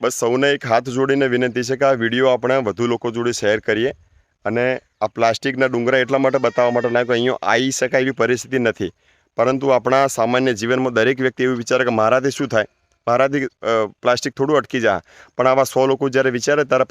બસ સૌને એક હાથ જોડીને વિનંતી છે કે આ વીડિયો આપણે વધુ લોકો જોડે શેર કરીએ અને આ પ્લાસ્ટિકના ડુંગરા એટલા માટે બતાવવા માટે ના કે અહીંયા આવી શકાય એવી પરિસ્થિતિ નથી. પરંતુ આપણા સામાન્ય જીવનમાં દરેક વ્યક્તિ એવું વિચારે કે મારાથી શું થાય? મારાથી પ્લાસ્ટિક થોડું અટકી જાય. પણ આવા સો લોકો જ્યારે વિચારે ત્યારે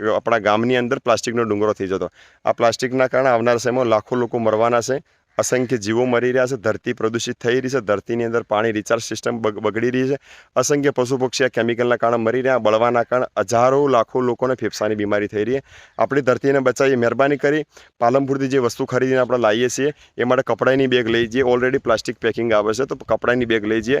આપણા ગામની અંદર પ્લાસ્ટિકનો ડુંગરો થઈ જતો. આ પ્લાસ્ટિકના કારણે આવનારા સમયમાં લાખો લોકો મરવાના છે. અસંખ્ય જીવો મરી રહ્યા છે, ધરતી પ્રદૂષિત થઈ રહી છે, ધરતીની અંદર પાણી રિચાર્જ સિસ્ટમ બગડી રહી છે. અસંખ્ય પશુ પક્ષી આ કેમિકલના કારણે મરી રહ્યા, બળવાના કારણે હજારો લાખો લોકોને ફેફસાની બીમારી થઈ રહી છે. આપણી ધરતીને બચાવીએ, મહેરબાની કરી પાલનપુરથી જે વસ્તુ ખરીદીને આપણે લાવીએ છીએ, એ માટે કપડાની બેગ લઈ જઈએ. ઓલરેડી પ્લાસ્ટિક પેકિંગ આવે છે, તો કપડાની બેગ લઈ જઈએ.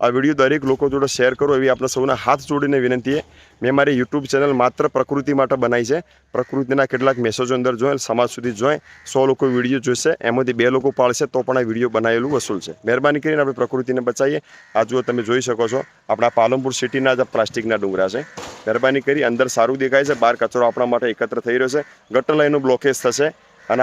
આ વીડિયો દરેક લોકો જોડે શેર કરો, એવી આપણે સૌના હાથ જોડીને વિનંતી મેં મારી યુટ્યુબ ચેનલ માત્ર પ્રકૃતિ માટે બનાવી છે. પ્રકૃતિના કેટલાક મેસેજો અંદર જોઈ સમાજ સુધી જોઈ સો લોકો વીડિયો જોશે, એમાંથી બે લોકો પાળશે તો પણ આ વીડિયો બનાવેલું વસૂલ છે. મહેરબાની કરીને આપણે પ્રકૃતિને બચાવીએ. આ જુઓ તમે જોઈ શકો છો, આપણા પાલનપુર સિટીના જ પ્લાસ્ટિકના ડુંગરા છે. મહેરબાની કરી, અંદર સારું દેખાય છે, બહાર કચરો આપણા માટે એકત્ર થઈ રહ્યો છે. ગટર લાઈનનું બ્લોકેજ થશે અને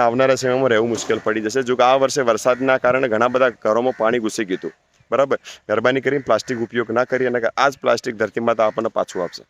આવનારા સમયમાં રહેવું મુશ્કેલ પડી જશે. જો કે આ વર્ષે વરસાદના કારણે ઘણા બધા ઘરોમાં પાણી ઘૂસી ગયું બરાબર? મહેરબાની કરીને પ્લાસ્ટિક ઉપયોગ ના કરી અને આ જ પ્લાસ્ટિક ધરતીમાં તો આપણને પાછું આપશે.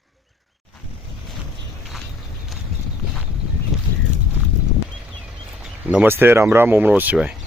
નમસ્તે, રામ રામ, ઓમ નમઃ શિવાય.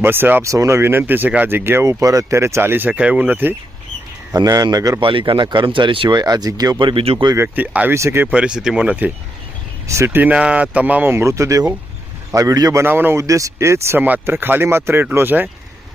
બસ આપ સૌને વિનંતી છે કે આ જગ્યા ઉપર અત્યારે ચાલી શકાય એવું નથી. અને નગરપાલિકાના કર્મચારી સિવાય આ જગ્યા ઉપર બીજું કોઈ વ્યક્તિ આવી શકે એ પરિસ્થિતિમાં નથી. સિટીના તમામ મૃતદેહો, આ વીડિયો બનાવવાનો ઉદ્દેશ એ જ છે માત્ર, ખાલી માત્ર એટલો છે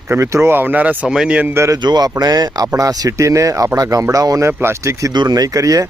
કે મિત્રો, આવનારા સમયની અંદર જો આપણે આપણા સિટીને, આપણા ગામડાઓને પ્લાસ્ટિકથી દૂર નહીં કરીએ,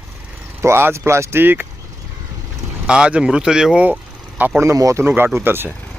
તો આ જ પ્લાસ્ટિક, આ જ મૃતદેહો આપણને મોતનું ઘાટ ઉતરશે.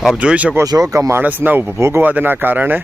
આપ જોઈ શકો છો કે માણસના ઉપભોગવાદના કારણે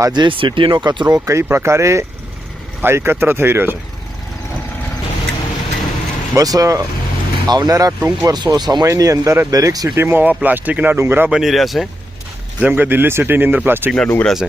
આજે સિટીનો કચરો કઈ પ્રકારે આ એકત્ર થઈ રહ્યો છે. બસ આવનારા ટૂંક વર્ષો સમયની અંદર દરેક સિટીમાં આવા પ્લાસ્ટિકના ડુંગરા બની રહ્યા છે. જેમ કે દિલ્હી સિટીની અંદર પ્લાસ્ટિકના ડુંગરા છે.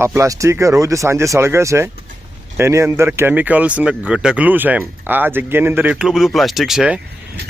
આ પ્લાસ્ટિક રોજ સાંજે સળગે છે. એની અંદર કેમિકલ્સ ઢગલું છે એમ. આ જગ્યાની અંદર એટલું બધું પ્લાસ્ટિક છે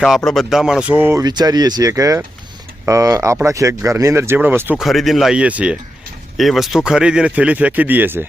કે આપણે બધા માણસો વિચારીએ છીએ કે આપણા ખે, ઘરની અંદર જે પણ વસ્તુ ખરીદીને લાવીએ છીએ, એ વસ્તુ ખરીદીને થેલી ફેંકી દઈએ છીએ.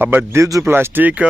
આ બધી જ પ્લાસ્ટિક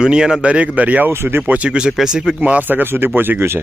દુનિયાના દરેક દરિયાઓ સુધી પહોંચી ગયું છે. પેસિફિક મહાસાગર સુધી પહોંચી ગયું છે.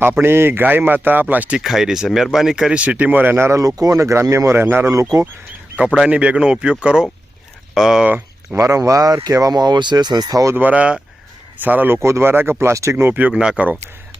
આપણી ગાય માતા પ્લાસ્ટિક ખાઈ રહી છે. મહેરબાની કરી સિટીમાં રહેનારા લોકો અને ગ્રામ્યમાં રહેનારા લોકો કપડાની બેગનો ઉપયોગ કરો. વારંવાર કહેવામાં આવે છે સંસ્થાઓ દ્વારા, સારા લોકો દ્વારા કે પ્લાસ્ટિકનો ઉપયોગ ના કરો.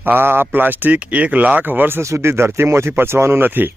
આ પ્લાસ્ટિક એક લાખ વર્ષ સુધી ધરતીમાંથી પચવાનું નથી.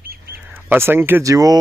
અસંખ્ય જીવો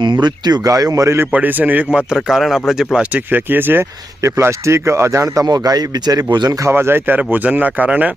મૃત્યુ, ગાયો મરેલી પડી છે એનું એકમાત્ર કારણ આપણે જે પ્લાસ્ટિક ફેંકીએ છીએ, એ પ્લાસ્ટિક અજાણતામાં ગાય બિચારી ભોજન ખાવા જાય ત્યારે ભોજનના કારણે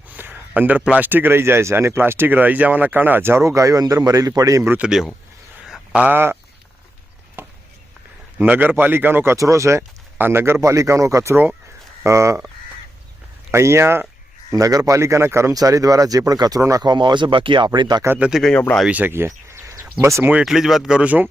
અંદર પ્લાસ્ટિક રહી જાય છે અને પ્લાસ્ટિક રહી જવાના કારણે હજારો ગાયો અંદર મરેલી પડી, મૃતદેહો. આ નગરપાલિકાનો કચરો છે. આ નગરપાલિકાનો કચરો અહીંયા નગરપાલિકાના કર્મચારી દ્વારા જે પણ કચરો નાખવામાં આવે છે, બાકી આપણી તાકાત નથી કંઈ આપણે આવી શકીએ. બસ હું એટલી જ વાત કરું છું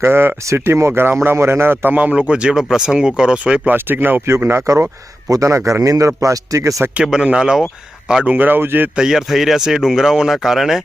કે સિટીમાં ગામડામાં રહેનારા તમામ લોકો જે પણ પ્રસંગો કરો છો, એ પ્લાસ્ટિકના ઉપયોગ ના કરો. પોતાના ઘરની અંદર પ્લાસ્ટિક શક્ય બને ના લાવો. આ ડુંગરાઓ જે તૈયાર થઈ રહ્યા છે, એ ડુંગરાઓના કારણે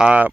આ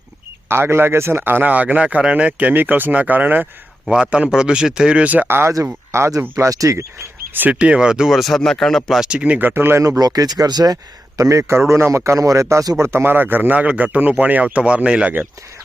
આગ લાગે છે અને આના આગના કારણે કેમિકલ્સના કારણે વાતાવરણ પ્રદૂષિત થઈ રહ્યું છે. આ જ આ જ પ્લાસ્ટિક સિટી વધુ વરસાદના કારણે પ્લાસ્ટિકની ગટર લાઈનનું બ્લોકેજ કરશે. તમે કરોડોના મકાનમાં રહેતા છો પણ તમારા ઘરના આગળ ગટરનું પાણી આવતા વાર નહીં લાગે.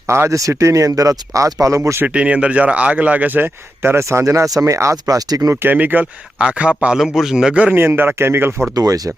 આ જ સિટીની અંદર આ જ પાલનપુર સિટીની અંદર જ્યારે આગ લાગે છે, ત્યારે સાંજના સમયે આ જ પ્લાસ્ટિકનું કેમિકલ આખા પાલનપુર નગરની અંદર આ કેમિકલ ફરતું હોય છે.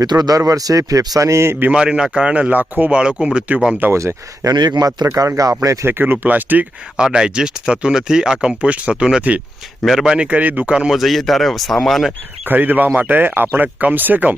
મિત્રો, દર વર્ષે ફેફસાની બીમારીના કારણે લાખો બાળકો મૃત્યુ પામતા હોય છે. એનું એકમાત્ર કારણ કે આપણે ફેંકેલું પ્લાસ્ટિક આ ડાયજેસ્ટ થતું નથી, આ કમ્પોસ્ટ થતું નથી. મહેરબાની કરી દુકાનમાં જઈએ ત્યારે સામાન ખરીદવા માટે આપણે કમસે કમ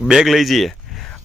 બેગ લઈ જઈએ.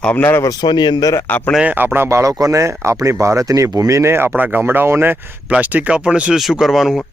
આવનારા વર્ષોની અંદર આપણે આપણા બાળકોને, આપણી ભારતની ભૂમિને, આપણા ગામડાઓને પ્લાસ્ટિક શું શું કરવાનું હોય?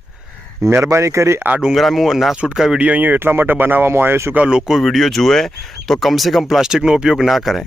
મહેરબાની કરી આ ડુંગરામાં ના છૂટકા વીડિયો અહીંયા એટલા માટે બનાવવામાં આવ્યો છું કે લોકો વીડિયો જુએ તો કમસે કમ પ્લાસ્ટિકનો ઉપયોગ ના કરે.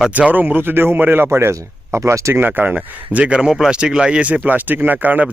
હજારો મૃતદેહો મરેલા પડ્યા છે આ પ્લાસ્ટિકના કારણે. જે ઘરમાં પ્લાસ્ટિક લાવીએ છીએ, પ્લાસ્ટિકના કારણે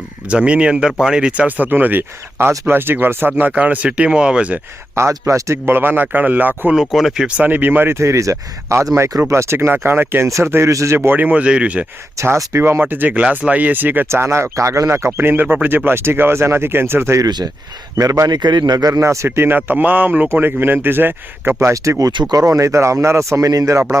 જમીનની અંદર પાણી રિચાર્જ થતું નથી. આ જ પ્લાસ્ટિક વરસાદના કારણે સિટીમાં આવે છે. આ જ પ્લાસ્ટિક બળવાના કારણે લાખો લોકોને ફેફસાની બીમારી થઈ રહી છે. આજ માઇક્રોપ્લાસ્ટિકના કારણે કેન્સર થઈ રહ્યું છે, જે બોડીમાં જઈ રહ્યું છે. છાશ પીવા માટે જે ગ્લાસ લાવીએ છીએ કે ચાના કાગળના કપની અંદર પણ જે પ્લાસ્ટિક આવે છે, એનાથી કેન્સર થઈ રહ્યું છે. મહેરબાની કરી નગરના, સિટીના તમામ લોકોને એક વિનંતી છે કે પ્લાસ્ટિક ઓછું કરો, નહીંતર આવનારા સમયની અંદર આપણા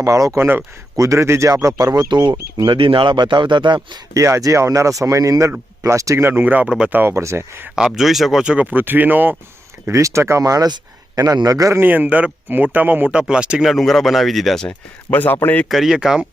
બાળકોને કુદરતી જે આપણા પર્વતો, નદી, નાળા બતાવતા હતા, એ આજે આવનારા સમયની અંદર પ્લાસ્ટિકના ડુંગરા આપણે બતાવવા પડશે. આપ જોઈ શકો છો કે પૃથ્વીનો વીસ ટકા માણસ એના નગરની અંદર મોટામાં મોટા પ્લાસ્ટિકના ડુંગરા બનાવી દીધા છે. બસ આપણે એ કરીએ કામ.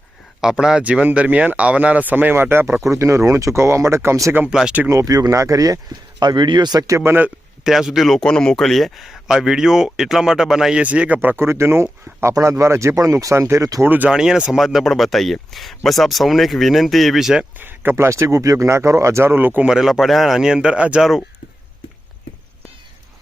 આપણા જીવન દરમિયાન આવનારા સમય માટે આ પ્રકૃતિનું ઋણ ચૂકવવા માટે કમસે કમ પ્લાસ્ટિકનો ઉપયોગ ના કરીએ. આ વીડિયો શક્ય બને ત્યાં સુધી લોકોને મોકલીએ. આ વીડિયો એટલા માટે બનાવીએ છીએ કે પ્રકૃતિનું આપણા દ્વારા જે પણ નુકસાન થયું થોડું જાણીએ અને સમાજને પણ બતાવીએ. બસ આપ સૌને એક વિનંતી એવી છે કે પ્લાસ્ટિક ઉપયોગ ના કરો. હજારો લોકો મરેલા પડ્યા આની અંદર હજારો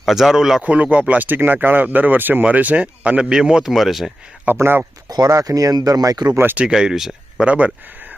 હજારો લાખો લોકો આ પ્લાસ્ટિકના કારણે દર વર્ષે મરે છે અને બેમોત મરે છે. આપણા ખોરાકની અંદર માઇક્રોપ્લાસ્ટિક આવી રહ્યું છે. બરાબર?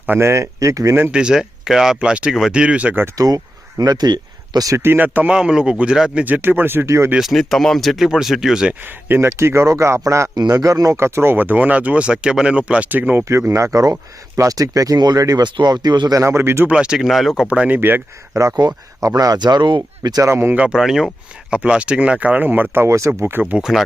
અને એક વિનંતી છે કે આ પ્લાસ્ટિક વધી રહ્યું છે, ઘટતું નથી. તો સિટીના તમામ લોકો, ગુજરાતની જેટલી પણ સિટીઓ દેશની તમામ જેટલી પણ સિટીઓ છે, એ નક્કી કરો કે આપણા નગરનો કચરો વધવો ના જુઓ શક્ય બનેલો પ્લાસ્ટિકનો ઉપયોગ ના કરો. પ્લાસ્ટિક પેકિંગ ઓલરેડી વસ્તુ આવતી હશે તેના પર બીજું પ્લાસ્ટિક ના લો, કપડાની બેગ રાખો. આપણા હજારો બિચારા મૂંગા પ્રાણીઓ આ પ્લાસ્ટિકના કારણે મરતા હોય છે, ભૂખ, ભૂખના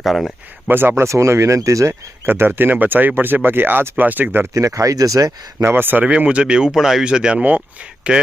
કારણે. બસ આપણે સૌને વિનંતી છે કે ધરતીને બચાવવી પડશે. બાકી આ જ પ્લાસ્ટિક ધરતીને ખાઈ જશે. નવા સર્વે મુજબ એવું પણ આવ્યું છે ધ્યાનમાં કે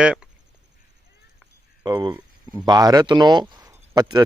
ભારતનો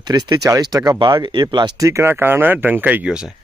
ત્રીસથી ચાળીસ ટકા ભાગ એ પ્લાસ્ટિકના કારણે ઢંકાઈ ગયો છે.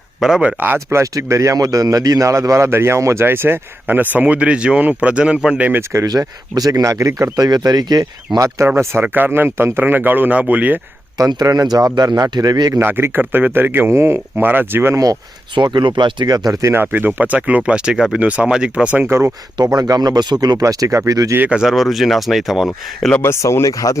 બરાબર? આ જ પ્લાસ્ટિક દરિયામાં નદી નાળા દ્વારા દરિયાઓમાં જાય છે અને સમુદ્રી જીવોનું પ્રજનન પણ ડેમેજ કર્યું છે. બસ એક નાગરિક કર્તવ્ય તરીકે માત્ર આપણે સરકારને તંત્રને ગાળું ના બોલીએ તંત્રને જવાબદાર ના ઠેરવી એક નાગરિક કર્તવ્ય તરીકે હું મારા જીવનમાં સો કિલો પ્લાસ્ટિક આ ધરતીને આપી દઉં, પચાસ કિલો પ્લાસ્ટિક આપી દઉં, સામાજિક પ્રસંગ કરું તો પણ ગામને બસો કિલો પ્લાસ્ટિક આપી દઉં, જે એક હજાર વર્ષ નાશ નહીં થવાનું. એટલે બસ સૌને એક હાથ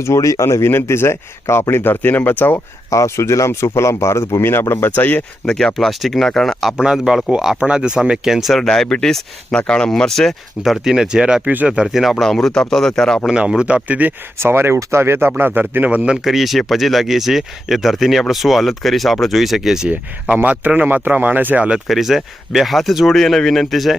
જોડી અને વિનંતી છે કે આપણી ધરતીને બચાવો, આ સુજલામ સુફલામ ભારત ભૂમિને આપણે બચાવીએ, ને કે આ પ્લાસ્ટિકના કારણે આપણા જ બાળકો, આપણા જ સામે કેન્સર, ડાયાબિટીસના કારણે મરશે. ધરતીને ઝેર આપ્યું છે, ધરતીને આપણે અમૃત આપતા હતા, ત્યારે આપણને અમૃત આપતી હતી. સવારે ઉઠતા વેત આપણા ધરતીને વંદન કરીએ છીએ, પજી લાગીએ છીએ, એ ધરતીની આપણે શું હાલત કરી છે આપણે જોઈ શકીએ છીએ. આ માત્ર ને માત્ર માણસે હાલત કરી છે. બે હાથ જોડી અને વિનંતી છે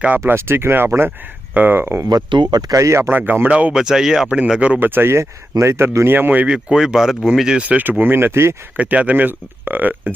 કે આ પ્લાસ્ટિકને આપણે વધતું અટકાવીએ આપણા ગામડાઓ બચાવીએ આપણી નગરો બચાવીએ નહીંતર દુનિયામાં એવી કોઈ ભારત ભૂમિ જેવી શ્રેષ્ઠ ભૂમિ નથી કે ત્યાં તમે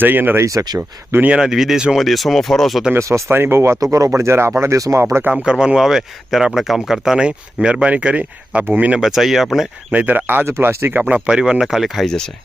જઈ અને રહી શકશો. દુનિયાના વિદેશોમાં, દેશોમાં ફરો છો, તમે સ્વસ્થાની બહુ વાતો કરો, પણ જ્યારે આપણા દેશમાં આપણે કામ કરવાનું આવે, ત્યારે આપણે કામ કરતા નહીં. મહેરબાની કરી, આ ભૂમિને બચાવીએ આપણે. નહીંતર આ જ પ્લાસ્ટિક આપણા પરિવારને ખાલી ખાઈ જશે.